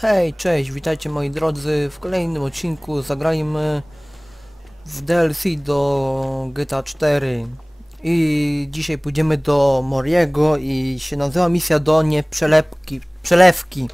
Hej, cześć, witajcie moi drodzy w kolejnym odcinku zagrajmy w DLC do GTA 4 i dzisiaj pójdziemy do Moriego i się nazywa misja do nieprzelepki, przelewki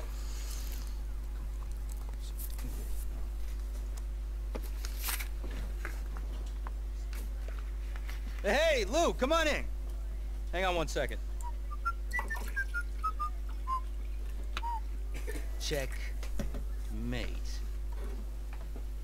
Hey, Lou, come on in. Hang on one second. Check. Mate.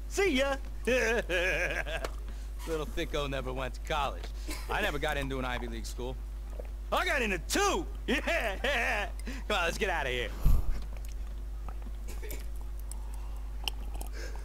See ya! Little thicko never went to college. I never got into an Ivy League school. I got into two! Yeah! Come on, let's get out of here.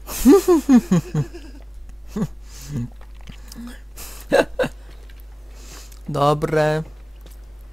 Dobre.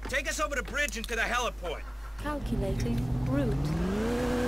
Take us over the bridge into the heliport. Calculating route.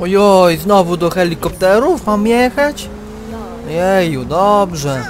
Ojoj, znowu do helikopterów mam jechać? Jeju, dobrze.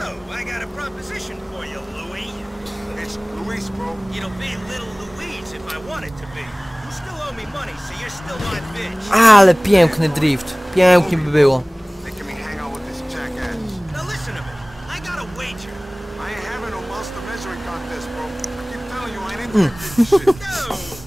Ale piękny drift. Pięknie by było.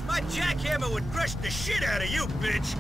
Making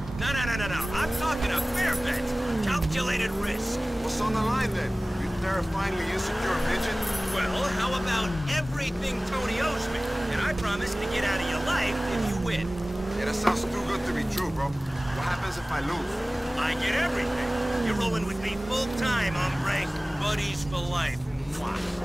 me hang out with this jackass. Now listen to me. I got a wager. I ain't having no monster measuring contest, bro. I keep telling you I ain't into this shit. No! My jackhammer would crush the shit out of you, bitch! No, no, no. I'm talking a fair bet. Calculated risk. What's on the line then? You terrifyingly insecure midget? Well, how about everything Tony owes me? And I promise to get out of your life if you win. Yeah, that sounds too good to be true, bro. What happens if I lose? I get everything. You're rolling with me full time, hombre. Buddies for life.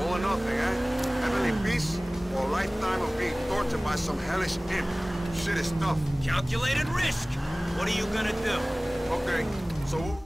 All or nothing, eh? Heavenly peace or a lifetime of being tortured by some hellish imp? Shit is tough. Calculated risk. What are you gonna do? Okay, so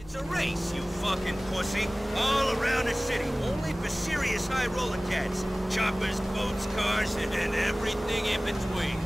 It's a race, you fucking pussy. All around the city, only for serious high roller cats. Choppers, boats, cars, and, and everything in between.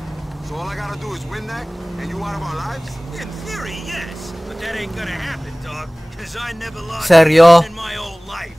so all I gotta do is win that, and you out of our lives? In theory, yes. But that ain't gonna happen, dog. Cause I never lost Serio? in my whole life.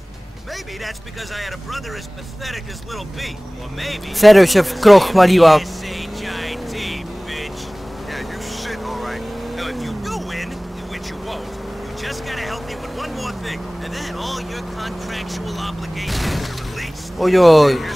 Maybe that's because I had a brother as pathetic as Little B. Or maybe... Serio się wkrochmaliła. S-H-I-T,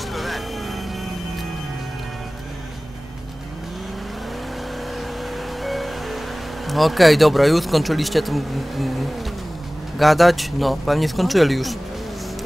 to that. Okej, dobra, już skończyliście tym mm, gadać? No, pewnie skończyli już.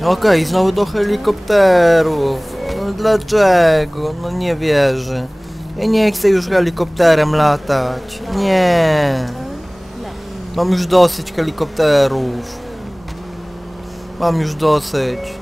Okej, znowu do helikopterów. No dlaczego? No nie wierzę. Ja nie chcę już helikopterem latać. Nie. Mam już dosyć helikopterów. Mam już dosyć.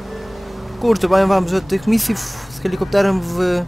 Kurczę, powiem wam, że tych misji w, z helikopterem w,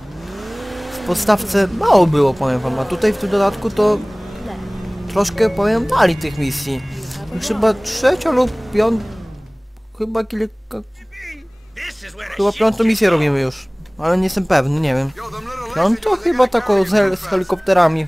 w podstawce mało było, powiem wam. A tutaj w tym dodatku to troszkę powiem dali tych misji. Chyba trzecia lub piąta... Chyba kilka... Chyba piątą misję robimy już. Ale nie jestem pewny, nie wiem. Little No chyba taką z, hel z helikopterami.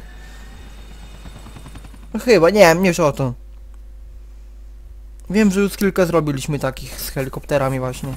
No chyba, nie wiem, nie wiem o to. Wiem, że już kilka zrobiliśmy takich z helikopterami właśnie.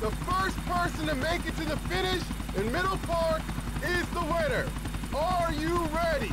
The first person to make it to the finish in Middle Park is the winner. Are you ready?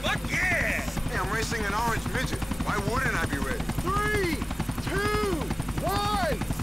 Fuck yeah! Hey, I'm racing an orange midget. Why wouldn't I be ready? Three, two, one,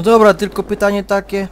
No dobra, tylko pytanie takie.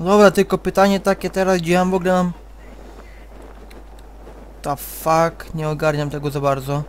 No dobra, tylko pytanie takie teraz, gdzie ja w ogóle mam... Ta fuck, nie ogarniam tego za bardzo.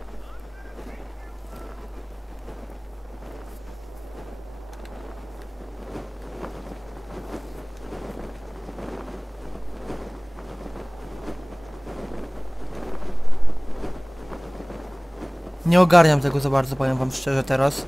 Nie ogarniam tego za bardzo, powiem wam szczerze teraz.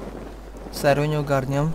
Serio, nie ogarniam.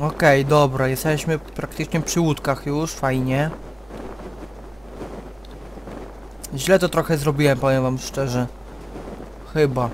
Okej, dobra, jesteśmy praktycznie przy łódkach już, fajnie. Źle to trochę zrobiłem, powiem wam szczerze. Chyba.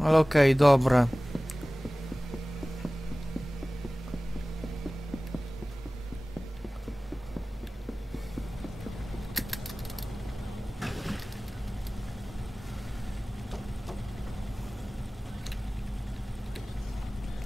Ale okej, dobra.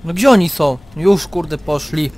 No gdzie oni są? Już kurde poszli.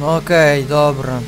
No okej, dobra.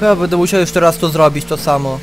Chyba będę musiał jeszcze raz to zrobić, to samo.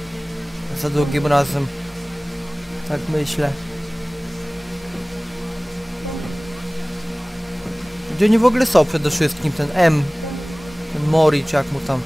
Za drugim razem. Tak myślę. Gdzie oni w ogóle są przede wszystkim? Ten M. Ten Mori, czy jak mu tam.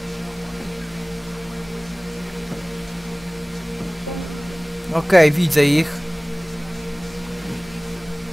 Okej, widzę ich.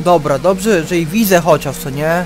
Dobra, dobrze, że ich widzę chociaż, co nie?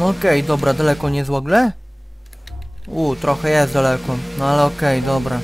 Okej, dobra, daleko nie jest? U, trochę jest daleko, no ale okej, dobra.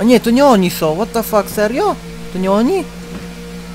A nie, to nie oni są, what the fuck, serio? To nie oni?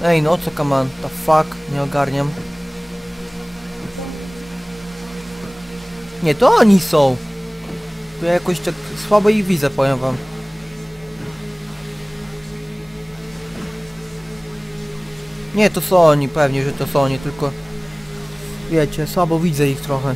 Ej, no co kaman, the fuck, nie ogarniam. Nie, to oni są! To ja jakoś tak słabo ich widzę, powiem wam. Nie, to są oni, pewnie, że to są oni, tylko... Wiecie, słabo widzę ich trochę.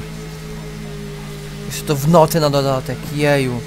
Jeszcze to w nocy na dodatek, jeju.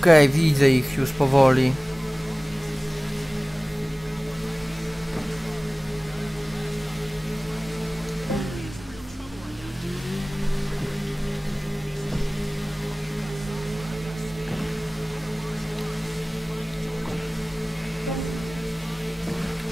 Okej, widzę ich już powoli.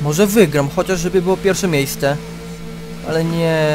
Może wygram, chociaż żeby było pierwsze miejsce. Ale nie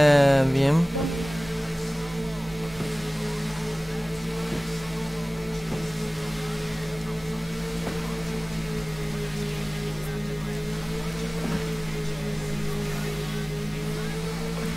wiem.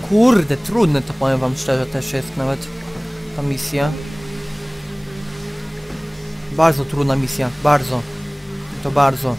Kurde, trudne to powiem wam szczerze też jest nawet ta misja. Bardzo trudna misja, bardzo. To bardzo.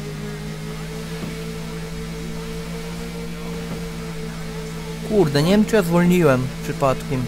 Kurde, nie wiem czy ja zwolniłem przypadkiem.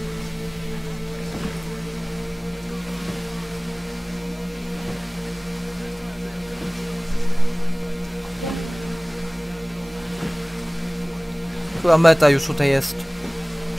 Chyba meta już tutaj jest.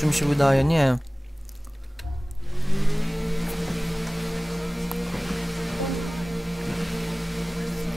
Czy mi się wydaje? Nie.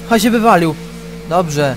Ha się wywalił. Dobrze.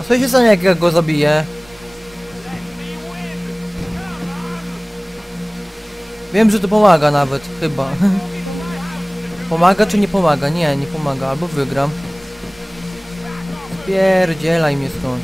A co się stanie jak ja go zabiję? Wiem, że to pomaga nawet, chyba. Pomaga czy nie pomaga? Nie, nie pomaga. Albo wygram. Pierdzielaj mnie stąd.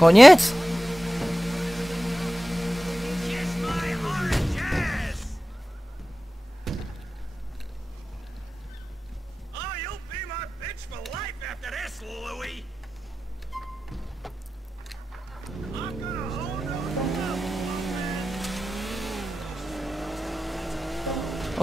Koniec?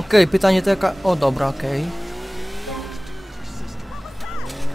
Okej, pytanie taka... O, dobra, okej.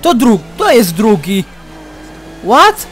To drug... To jest drugi! What?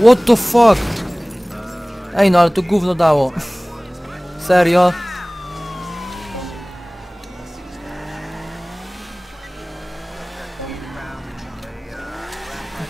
What the fuck? Ej, no ale to gówno dało. Serio?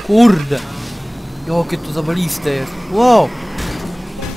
Kurde. Jakie to zawaliste jest. Wow.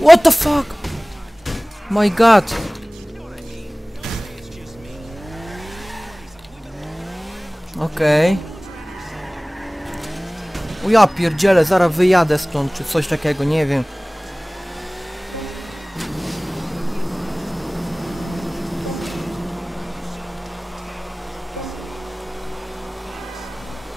What the fuck? My god. Okej. O ja pierdzielę, zaraz wyjadę stąd, czy coś takiego, nie wiem.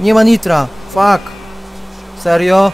Nie ma nitra, fuck. Serio?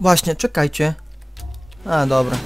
Właśnie, czekajcie. A, dobra.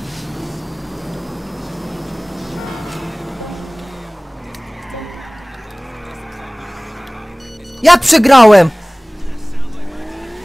Jak przegrałem?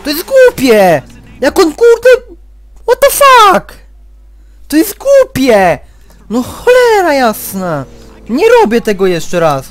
To jest głupie! Jak on kurde... What the fuck? To jest głupie! No cholera jasna! Nie robię tego jeszcze raz!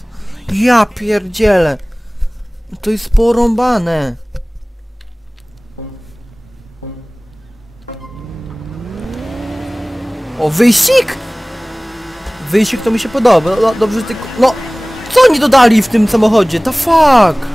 Ja pierdzielę! To jest porąbane! O, wyścig! Wyścig to mi się podoba. No, dobrze, tylko... No! Co oni dodali w tym samochodzie? The fuck!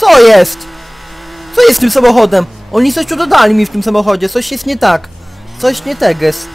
Co jest? Co jest z tym samochodem? Oni coś tu dodali mi w tym samochodzie. Coś jest nie tak. Coś nie teges.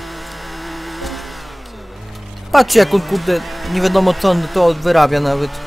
Patrzcie jak on kurde... Nie wiadomo co on to wyrabia nawet.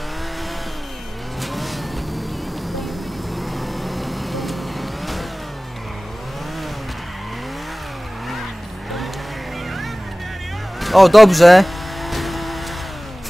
O, dobrze.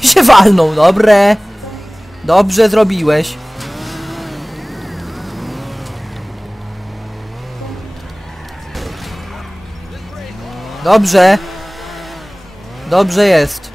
Się walnął, dobre. Dobrze zrobiłeś. Dobrze. Dobrze jest.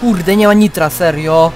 Kurde, nie ma nitra, serio.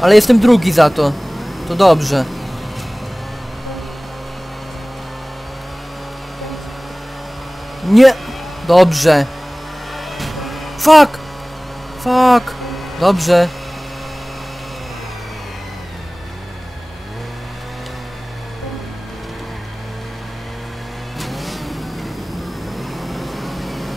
Ale jestem drugi za to. To dobrze. Nie! Dobrze. Fuck! Fuck! Dobrze.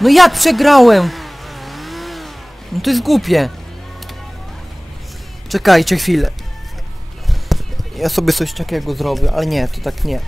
No jak przegrałem? No to jest głupie. Czekajcie chwilę. Ja sobie coś takiego zrobię, ale nie, to tak nie.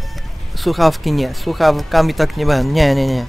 Słuchawki nie, słuchawkami tak nie będę, nie, nie, nie.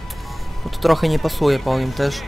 Bo to trochę nie pasuje, powiem też.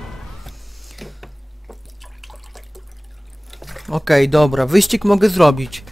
Okej, dobra, wyścig mogę zrobić.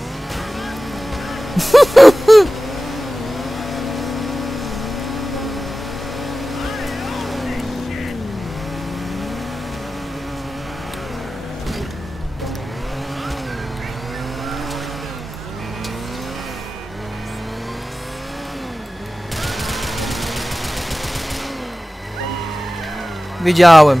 Wiedziałem.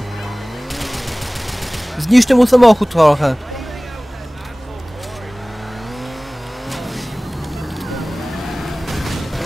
Zniszczę mu samochód trochę.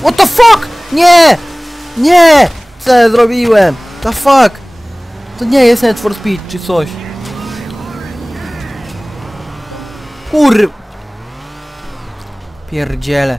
What the fuck? Nie! Nie! Co zrobiłem? The fuck? To nie jest Need for Speed czy coś. Kur... Pierdziele.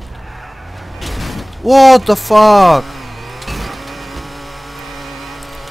What the fuck?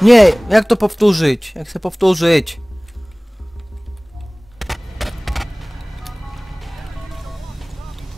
Nie, jak to powtórzyć? Jak chcę powtórzyć?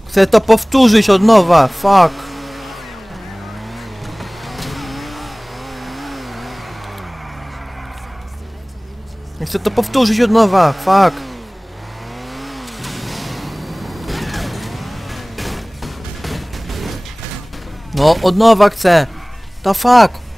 Chcę to powtórzyć od nowa, fuck. Chcę to powtórzyć od nowa, fuck. No, od nowa chcę. The fuck.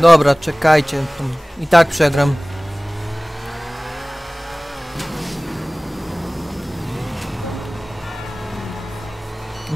Dobra, czekajcie. I tak przegram.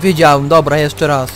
Wiedziałem, dobra, jeszcze raz.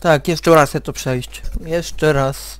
Tak, jeszcze raz chcę to przejść. Jeszcze raz.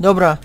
Dobra.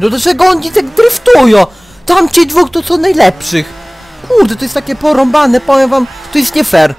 No dlaczego oni tak driftują? Tam ci dwóch to są najlepszych. Kurde, to jest takie porąbane, powiem wam, to jest nie fair.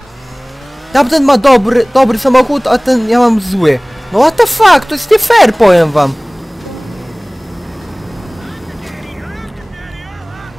Tamten ma dobry, dobry samochód, a ten ja mam zły. No what the fuck, to jest nie fair, powiem wam.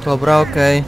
Dobra, okej.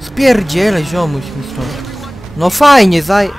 Spierdzielę ziomuś mi stąd. No fajnie, zaj...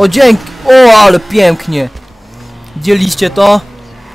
O dzięki! O, ale pięknie! Widzieliście to?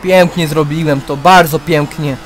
Pięknie zrobiłem to, bardzo pięknie.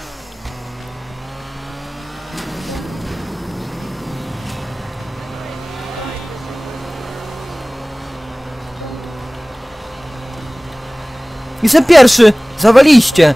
Jestem pierwszy! Zawaliście!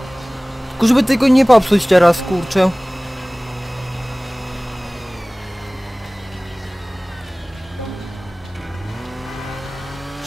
Tylko żeby tego nie popsuć teraz, kurczę.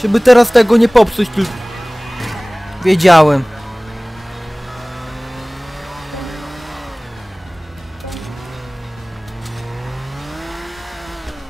Żeby teraz tego nie popsuć, tylko... Wiedziałem.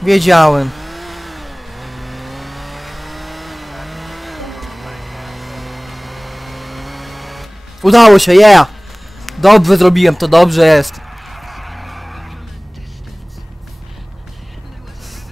Wiedziałem. Udało się, yeah! Dobrze zrobiłem, to dobrze jest.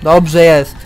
Dobrze jest.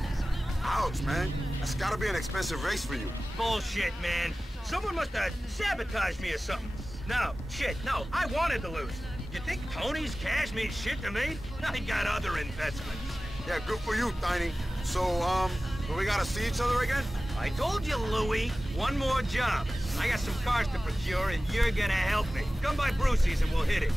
Must have sabotaged me or something. No, shit, no, I wanted to lose. You think Tony's cash mean shit to me? I got other investments. Yeah, good for you, Tiny. So, um, will we gotta see each other again? I told you, Louie, one more job. I got some cars to procure, and you're gonna help me. Come by Brucey's and we'll hit it.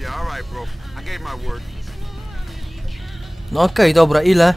Yeah, all right, bro. I gave my word. No okej, dobra, ile?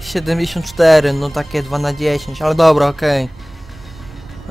74, no takie 2 na 10, ale dobra, okej.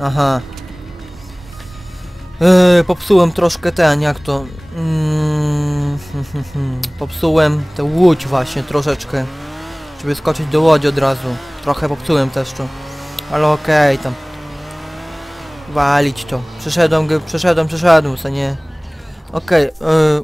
Aha. Yy, popsułem troszkę ten, jak to... Mm, popsułem tę łódź właśnie troszeczkę. Żeby skoczyć do łodzi od razu. Trochę popsułem też to. Ale okej, tam. Walić to. Przeszedłem przeszedłem, przeszedłem, co nie. Okej, yy,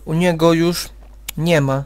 u niego już nie ma.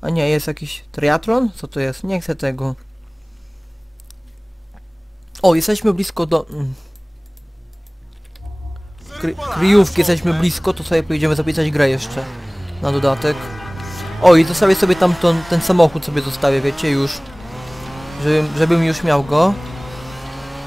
A nie, jest jakiś triatlon? Co to jest? Nie chcę tego. O, jesteśmy blisko do... mm, Kry kryjówki, jesteśmy blisko, to sobie pojedziemy zapisać grę jeszcze. Na dodatek. O, i zostawię sobie tam ten samochód sobie zostawię, wiecie, już. Żebym, żebym już miał go.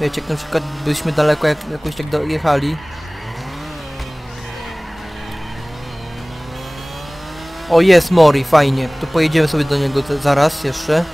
Wiecie, jak na przykład byśmy daleko jak, jakoś tak do- jechali. O, jest Mori, fajnie. To pojedziemy sobie do niego zaraz jeszcze.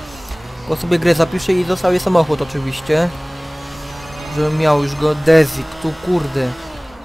Tylko sobie grę zapiszę i zostawię samochód oczywiście. Żebym miał już go. Dezik, tu kurde.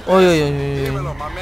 Oj, oj, oj, oj. Dímelo, my man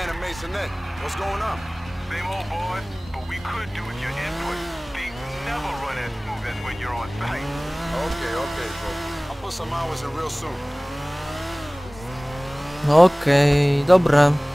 in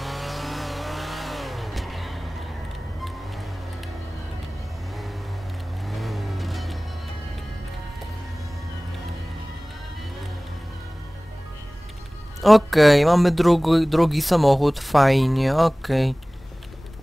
okej. Okej, mamy drugi, drugi samochód, fajnie, okej.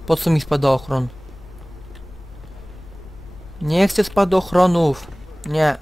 Po co mi spadochron? Nie chcę spadochronów, nie.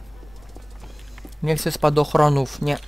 Nie chcę spadochronów, nie.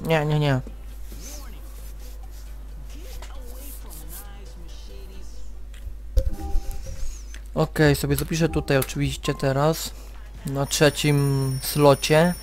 Nie, nie, nie. Okej, sobie zapiszę tutaj oczywiście teraz. Na trzecim slocie.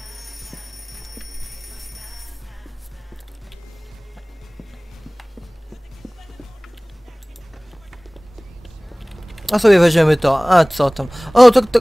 A sobie weźmiemy to. A co tam? O, to... to...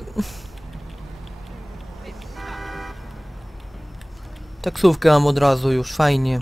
Taksówkę mam od razu już, fajnie.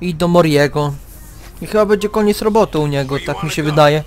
I do Moriego. I chyba będzie koniec roboty u niego, tak mi się wydaje.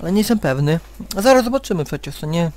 Ale nie jestem pewny. A zaraz zobaczymy przecież, to nie?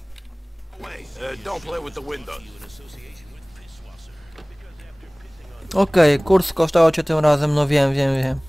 Okej, kurs kosztował cię tym razem, no wiem, wiem, wiem.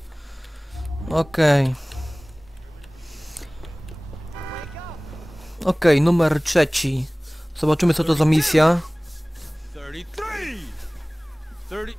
Okej. Okej, numer trzeci. Zobaczymy co to za misja. 33! 30...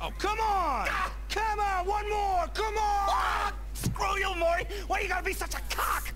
Oh, come on! Come on, one more! Come on! Ah, Screw you, Maury! Why you gotta be such a cock?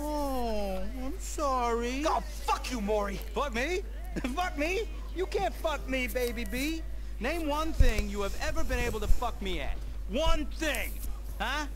Oh, I'm sorry. Oh, fuck you, Maury. Fuck me? fuck me? You can't fuck me, baby B. Name one thing you have ever been able to fuck me at. One thing. Huh?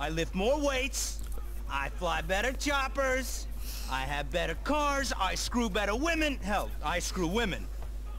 I lift more weights. I fly better choppers. I have better cars. I screw better women. Hell, I screw women.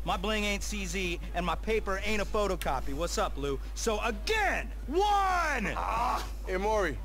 My bling ain't CZ, and my paper ain't a photocopy. What's up, Lou? So again, one! Ah, hey, Maury,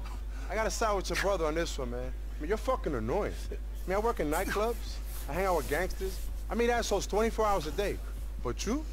I gotta side with your brother on this one, man. I mean, you're fucking annoying. I mean, I work in nightclubs. I hang out with gangsters. I meet assholes 24 hours a day. But you?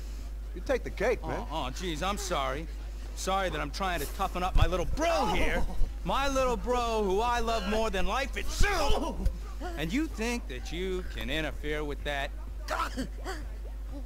You take the cake, man. Oh, oh, geez, I'm sorry. Sorry that I'm trying to toughen up my little bro here. My little bro who I love more than life itself. And you think that you can interfere with that?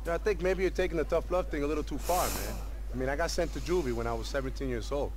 I think maybe you're taking the tough love thing a little too far, man. I mean, I got sent to juvie when I was 17 years old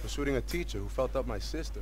for shooting a teacher who felt up my sister.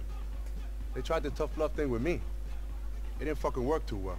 They tried the tough love thing with me. It didn't fucking work too well.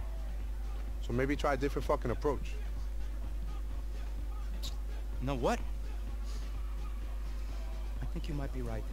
So maybe try a different fucking approach. Know what? I think you might be right.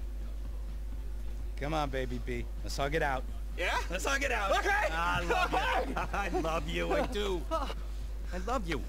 Come on, baby B. Let's hug it out. Yeah? Let's hug it out. Okay. I love you. I love you. I do. I love you.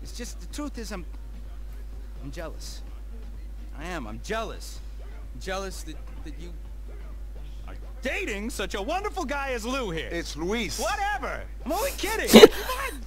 It's just the truth is I'm I'm jealous. I am. I'm jealous. I'm jealous that that you are dating such a wonderful guy as Lou here. It's Luis. Whatever. I'm only kidding. Come on.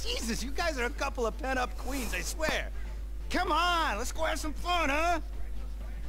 Jesus, you guys are a couple of pent-up queens, I swear. Come on, let's go have some fun, huh?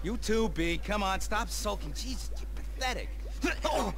You too, B. Come on, stop sulking. Jesus, you're pathetic.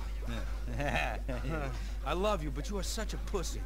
I love you, but you are such a pussy.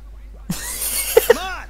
Come on!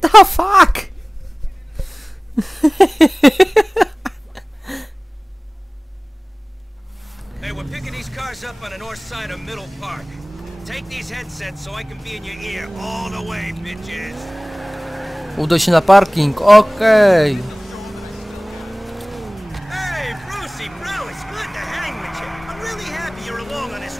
The fuck? Hey, we're picking these cars up on the north side of Middle Park. Take these headsets so I can be in your ear all the way, bitches. Udaj się na parking, okej. Hey,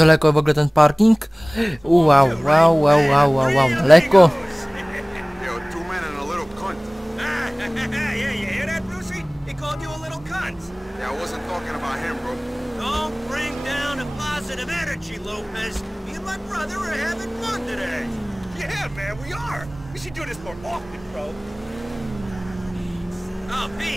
Daleko w ogóle ten parking? Wow, wow, wow, wow, wow, wow, daleko.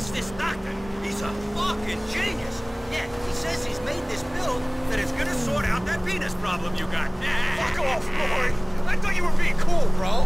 It's this doctor. He's a fucking genius. Yeah, he says he's made this pill that is gonna sort out that penis problem you got. Fuck off, Maury. I thought you were being cool, bro.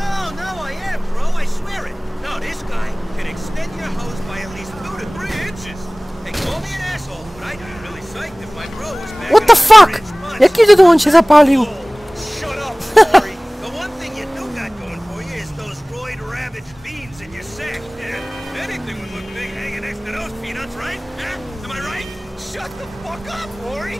No, no, I am, bro. I swear it. No, this guy can extend your hose by at least two to three inches. Hey, call me an asshole, but I'd be really psyched if my bro was back What the fuck? Jaki cudem on się zapalił?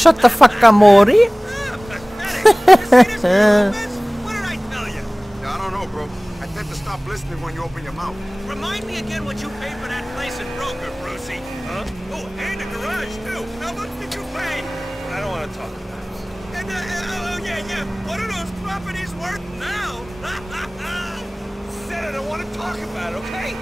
Shut the fuck up, Mori. Pathetic. You see this, Lopez? What did I tell you? Yeah, I don't know, bro. I tend to stop listening when you open your mouth. Remind me again what you paid for that place in Broker, Brucey. Huh? Oh, and the garage, too. How much did you pay? I don't want to talk about it. And, uh, uh, oh, yeah, yeah. What are those properties worth now? Said I don't want to talk about it, okay?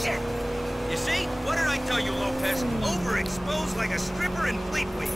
Shit. you see? What did I tell you, Lopez? Overexposed like a stripper in Fleet Week. Only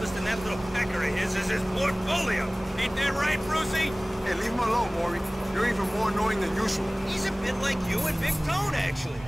thing more than that little pecker of his is his portfolio. Ain't that right, Brucey? Hey, leave him alone, Maury. You're even more annoying than usual. He's a bit like you and Big Tone, actually.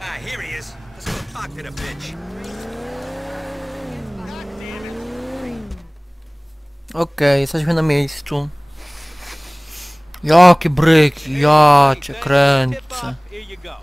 Ah, here he is. Let's go talk to the bitch. Okej, jesteśmy na miejscu. Jakie bryki, ja cię kręcę. Here you go.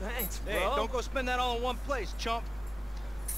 Thanks, Hey, don't go spend that all in one place, chump.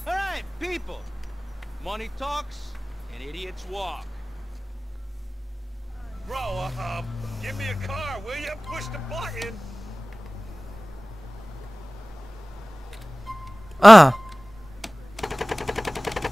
All right, people. Money talks and idiots walk. Bro, uh, give me a car, will you? Push the button. Ah!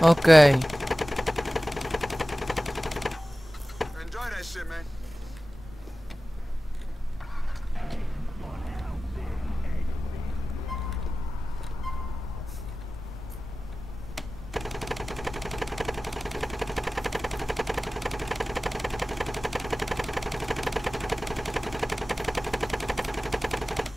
Okej.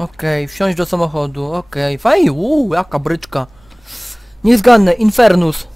Okej, wsiąść do samochodu, okej. Fajnie, uuu, jaka bryczka. Nie zgadnę, Infernus.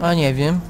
A nie wiem.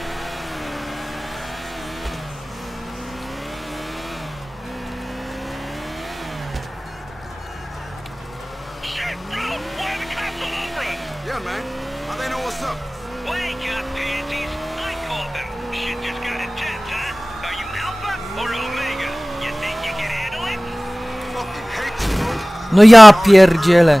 No ja pierdzielę.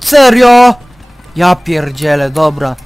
Serio? Ja pierdzielę, dobra.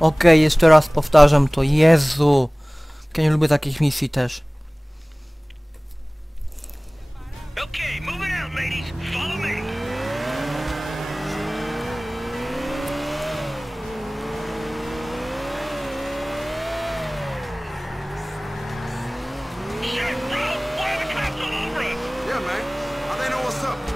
Okej, jeszcze raz powtarzam to. Jezu. Ja nie lubię takich misji też.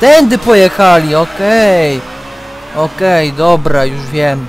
Tędy pojechali, okej. Okej, dobra, już wiem.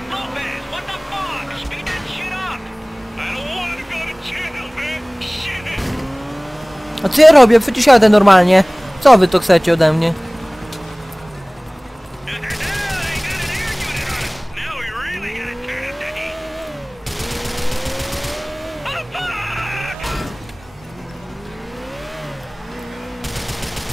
A co ja robię? Przecież jadę normalnie. Co wy to chcecie ode mnie?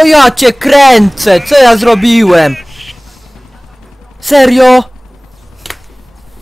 O ja cię kręcę! Co ja zrobiłem? Serio?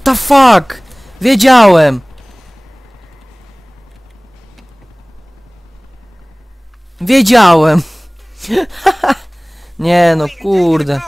The fuck? Wiedziałem! Wiedziałem! Nie no, kurde.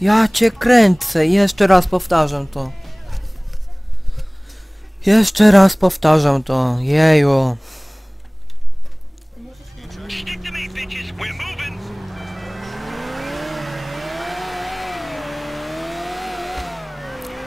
Ja cię kręcę. Jeszcze raz powtarzam to. Jeszcze raz powtarzam to. Jeju.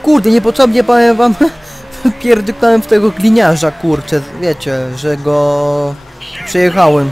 Kurde, niepotrzebnie powiem wam pierdyknąłem w tego gliniarza, kurczę, wiecie, że go przejechałem.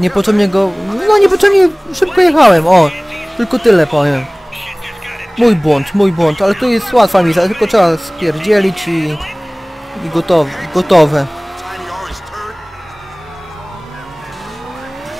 Niepotrzebnie go, no niepotrzebnie szybko jechałem, o, tylko tyle powiem. Mój błąd, mój błąd, ale to jest łatwa misja, tylko trzeba spierdzielić i, i gotowe, gotowe.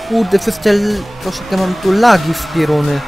Kurde, l- troszkę mam tu lagi w pieruny.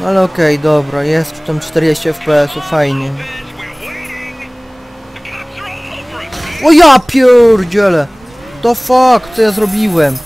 No ale okej, dobra, jest tam 40 fps, fajnie. O ja pierdziele! To fuck, co ja zrobiłem?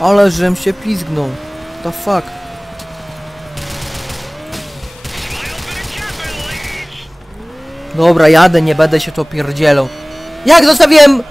Ale żem się pizgnął. To fuck. Dobra, jadę, nie będę się to pierdzielał. Jak zostawiłem?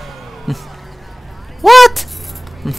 What?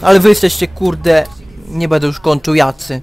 Ale wy jesteście kurde... Nie będę już kończył jacy.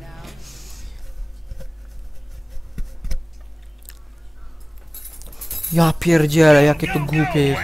Ja pierdzielę, jakie to głupie jest.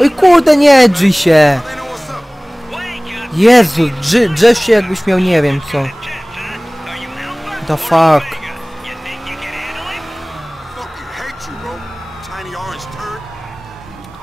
Oj kurde, nie drzyj się! Jezu, drzy, drzesz się jakbyś miał nie wiem co. The fuck?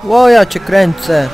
O, ja cię kręcę.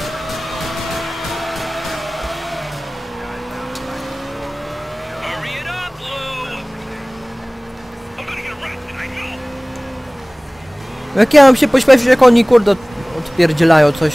Jak ja mam się pośpieszyć, jak oni kurde odpierdzielają coś.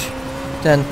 Ten.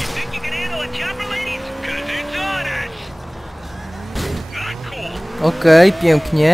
You think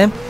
you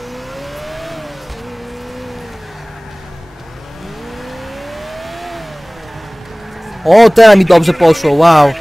O, teraz mi dobrze poszło, wow.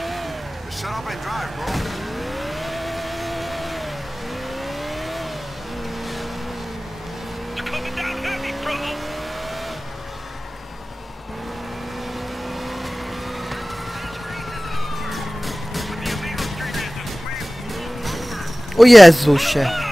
Shut up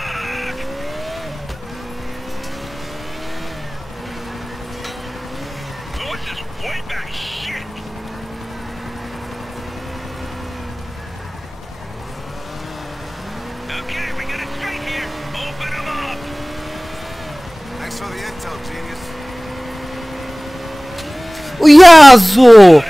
Jezu!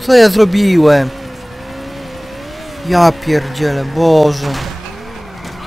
Co ja zrobiłem? Ja pierdzielę, Boże.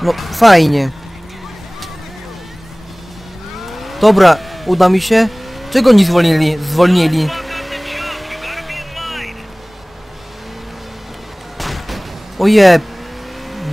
No, fajnie. Dobra, uda mi się? Czego nie zwolnili? Zwolnili. Oje.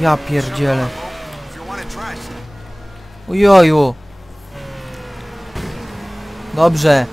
Ja pierdzielę. Ojoju. Dobrze.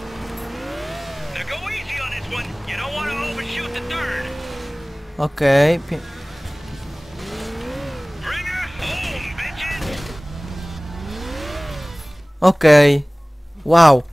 Okej. pie- Bring her home, bitches! Okej. Wow.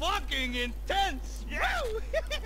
Fucking intense! Yeah!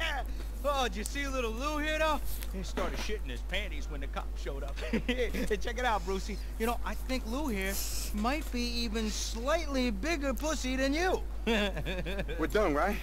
oh, did you see little Lou here though? He started shitting his panties when the cop showed up. hey, check it out, Brucey. You know, I think Lou here might be even slightly bigger pussy than you. We're done, right?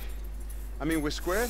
I mean, we're squared?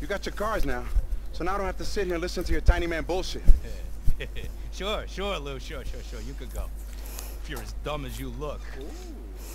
You got your cars now, so now I don't have to sit here and listen to your tiny man bullshit. sure, sure, Lou, sure, sure, sure. You could go. If you're as dumb as you look.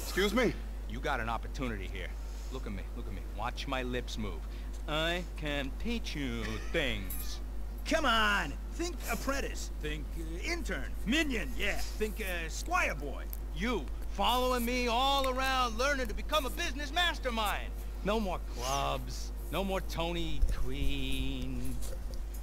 Excuse me? You got an opportunity here. Look at me, look at me. Watch my lips move. I can teach you things. Come on! Think apprentice. Think uh, intern. Minion, yeah. Think uh, squire boy. You following me all around learning to become a business mastermind. No more clubs. No more Tony Queen.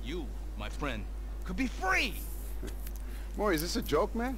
You, my friend, could be free. Maury, is this a joke, man?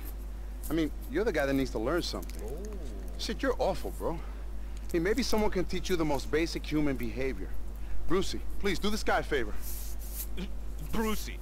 I mean, you're the guy that needs to learn something. Oh. Shit, you're awful, bro. Hey, maybe someone can teach you the most basic human behavior. Brucey, please do this guy a favor. Brucey.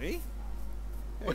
Me?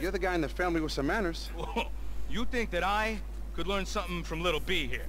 You're the guy in the family with some manners. you think that I could learn something from little B here?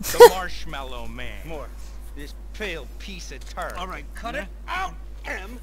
The marshmallow man. More. This pale piece of turd. All right, cut Yeah? it out, M.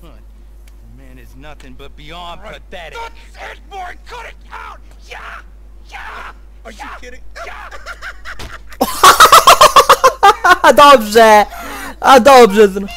Man is nothing but beyond pathetic. That's it, boy! Cut it out! Yeah! Yeah! Are you kidding? Yeah! A dobrze! A dobrze! zro- Man,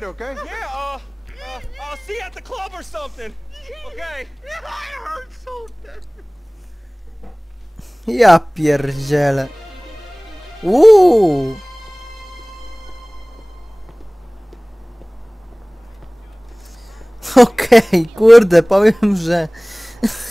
later, okay? Yeah. Uh, uh, I'll see you at the club or something. Okay. I hurt so bad. Ja pierdzielę. Uuu. Okej, kurde, powiem, że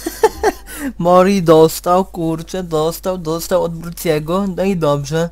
Mori dostał, kurczę, dostał, dostał od Bruciego, no i dobrze.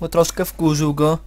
Bo troszkę wkurzył go.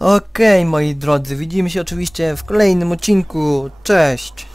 Okej, moi drodzy, widzimy się oczywiście w kolejnym odcinku. Cześć!